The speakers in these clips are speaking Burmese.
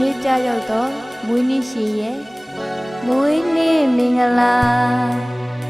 နေ့ကြာရောက်တော့မွေးနေ့ရှင်ရဲ့မွေးနေ့မင်္ဂလာ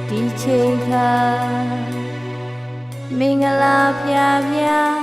ဒီချိန်ခါမင်္ဂလာဖျားဖျား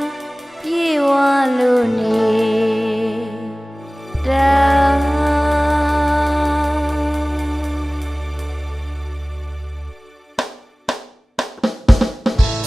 ပြေဝလို့နေတာ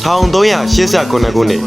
1389ခုနှစ်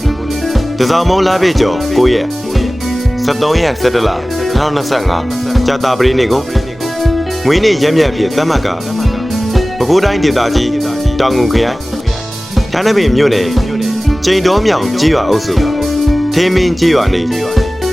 တစောင်းမုံလာပေကျော်9ရက်73ရက်17လ 2025ကြာတာပရိနေ့ကိုမွေးနေ့ရက်မြတ်ဖြစ်သတ်မှတ်ကပဲခူးတိုင်းဒေသကြီးတောင်ငူခရိုင်ဌာနပင်မြို့နယ်ကျိန်တော်မြောင်ကြီးရွာအုပ်စုထင်းမင်းကြီးရွာနေ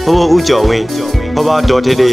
ဟိုဘဦးကျော်ဝင်းဟောဘာဒေါ်ထေထေ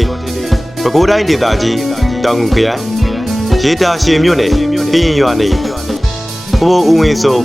ပဲခူးတိုင်းဒေသကြီးတောင်ငူခရိုင်ရေတာရှည်မြို့နယ်ပြင်းရွာနေဟိုဘဦးဝင်းစိုး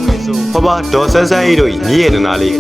ဟောပါဒေါ်ဆန်းဆန်းအေးတို့ဤမြေရတနာလေး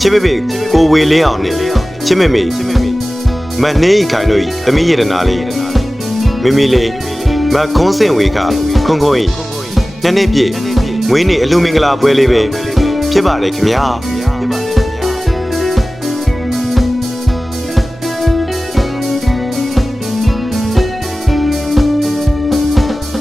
ချစ်ပေပေကိုဝေလင်းအောင်နဲ့ချစ်မေမေ မနှင်းဤခိုင်တို့ဤသမီးရတနာလေးမိမိလေးမခွန်းစင်ဝေခခွန်းခွန်းဤနှစ်နှစ်ပြည့်မွေးနေ့အလူမင်္ဂလာပွဲလေးပဲဖြစ်ပါတယ်ခင်ဗျာ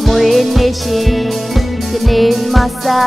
မွေးနေ့ရှင်ဒီနေ့မဆာ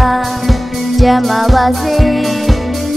ကြမ်းပါပါစေ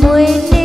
မွေး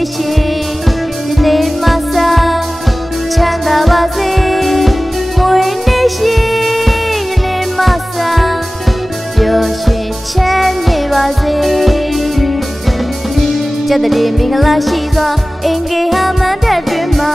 ကျက်တဲ့မင်္ဂလာရှိစွာအင်္ဂေဟာမန္တတွင်မှာ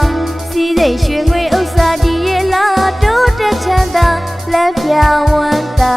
စီးစိမ်ရွှေငွေဥစ္စာဒီရဲ့လာတိုးတက်ချမ်းသာလက်ပြဝမ်းသာ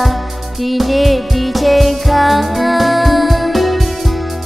ဒီနေ့ဒီချိန်ခါ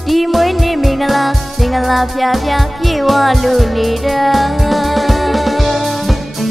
ဒီမွေးနေ့မင်္ဂလာမင်္ဂလာဖျားဖျားပြေဝလို့နေတာ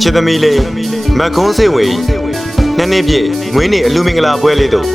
ချစ်သမီးလေးမခွန်းစင်ဝေဤနှစ်နှစ်ပြည့်မွေးနေ့အလူမင်္ဂလာပွဲလေးတို့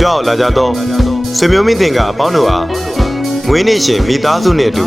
ကြောက်လာကြတော့ဆွေမျိုးမင်းတင်ကအပေါင်းတို့အား မွေးနေ့ရှင်မိသားစုနဲ့အတူ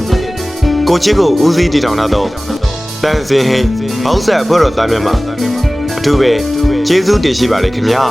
ကိုချစ်ကိုဦးစီးတည်ထောင်လာတော့တန်စင်ဟိန်းဘောက်ဆက်အဖွဲ့တော်သားများမှာအထူးပဲကျေးဇူးတင်ရှိပါတယ်ခင်ဗျာ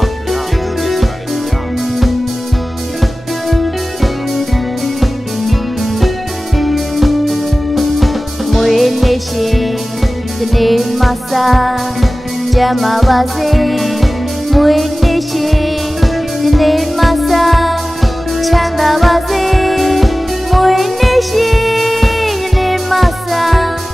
မွေးနေ့ရှင်ဒီနေ့မဆာကြမ်းပါပါစေမွေး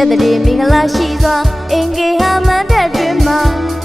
ကျက်တဲ့မင်္ဂလာရှိစွာအင်္ဂေဟာမန္တတွင်မှာ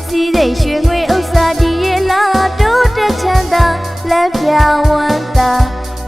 စီးစိမ်ရွှေငွေဥစ္စာဒီရဲ့လာတိုးတက်ချမ်းသာလက်ပြဝမ်းသာ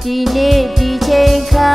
ဒီနေ့ဒီချိန်ခါ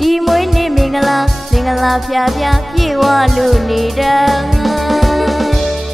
ဒီမွေးနေ့မင်္ဂလာမင်္ဂလာဖျားဖျားပြေဝလို့နေတာ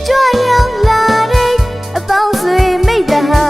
ကြွရောက်လာတဲ့အပေါင်းဆွေမိတ်တဟာ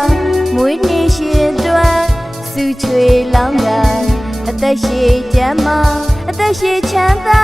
မွေးနေ့ရှင်တွင်စုချွေလောင်းတာအသက်ရှိကျမ်းမာအ သက်ရှိချမ်းသာ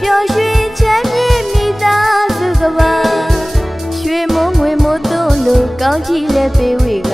ပျော်ရွှင်ချမ်းမြေ့မိသားစုကပါရွှေမိုးငွေမိုးသွန်းလို့ကောင်းချီးလဲပေးဝေက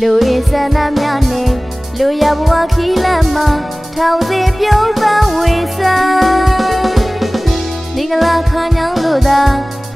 လူရင်းဆန္ဒများနဲ့လူရဘဝခီးလမ်းမှာထောင်စင်ပြုံးပန်းဝေစားမင်္ဂလာခါညောင်းလို့သာ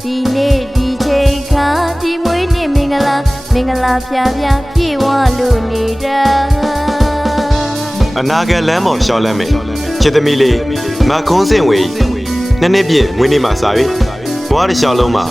ဒီနေ့ဒီချိန်ခါဒီမွေးနေ့မင်္ဂလာမင်္ဂလာဖျားဖျားပြေဝလို့နေတာ အနာဂတ်လမ်းပေါ်ရှောက်လမ်းမယ်ချစ်သမီးလေးမခွန်းစင်ဝေဤနှစ်နှစ်ပြည့်မွေးနေ့မှာစာ၍ဘဝတစ်လျှောက်လုံးမှာ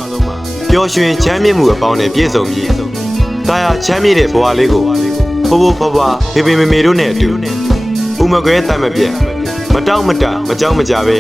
ပျော်ရွှင်ချမ်းမြေ့မှုအပေါင်းနဲ့ပြည့်စုံပြီးတာယာချမ်းမြေ့တဲ့ဘဝလေးကိုဖိုးဖိုးဖွားဖွားဖေဖေမေမေတို့နဲ့အတူဥမကွဲတတ်မပြတ်မတောင့်မတမကြောက်မကြပဲ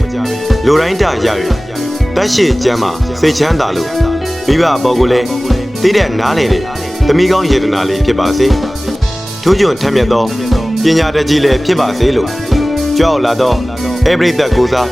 လူတိုင်းတရရတက်ရှိကျမ်းမှာစိတ်ချမ်းသာလို့မိဘအပေါ်ကိုလည်းသိတဲ့နားလေတဲ့သမီးကောင်းယေတနာလေးဖြစ်ပါစေထိုးကျွန်းထက်မြက်သော ပညာတတ်ကြီးလည်းဖြစ်ပါစေလို့ကြောက်လာတော့အပရိသတ်ကိုစား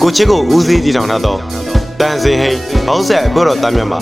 ကိုချစ်ကိုဦးစီးတည်ထောင်လာတော့တန်စင်ဟိန်ဘောက်ဆက်ဘွတော်သားမြတ်မှာ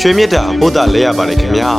ရွှေမြတ်တာဘုဒ္ဓလဲရပါတယ်ခင်ဗျာ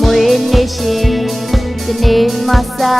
မွေးနေ့ရှင်ဒီနေ့မဆာ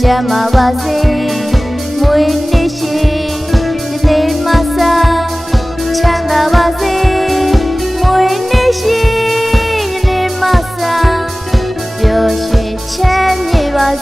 ကြမ်းပါပါစေ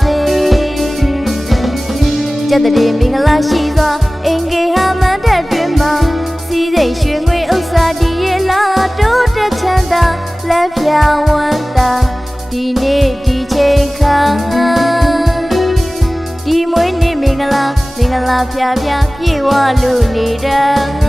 စေကြက်တည်းမင်္ဂလာရှိသောအင်္ဂေဟာမန္တတွင်မှာစီးစိမ်ရွှေငွေဥစ္စာဒီရလာတိုးတက်ချမ်းသာလက်ဖြာဝမ်းသာဒီနေ့ဒီချိန်ခါဒီမွေးနေ့မင်္ဂလာမင်္ဂလာဖြာဖြာပြေဝလို့နေတယ်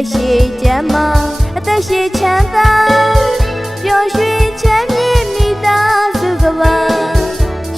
သက်ရှိကျမ်းမာအသက်ရှိချမ်းသာပျော်ရွှင်ချမ်းမြေ့မိသားစုကပါ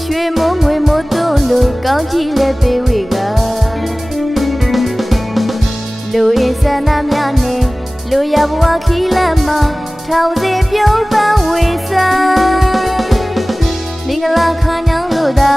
ရွှေမိုးငွေမိုးသွန်းလို့ကောင်းချီးလည်းပေးဝေကလူအင်းဆန္ဒများနဲ့လူရဘဝခီးလက်မှာထောင်စီပြုံးပန်းဝေစားမင်္ဂလာခါညောင်းလို့သာ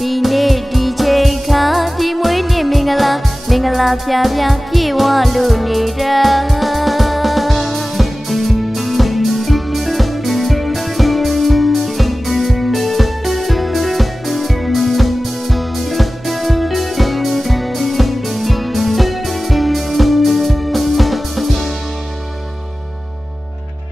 ဒီနေ့ဒီချိန်ခါဒီမွေးနေ့မင်္ဂလာမင်္ဂလာဖျားဖျားပြေ ဝလို့နေတဲ့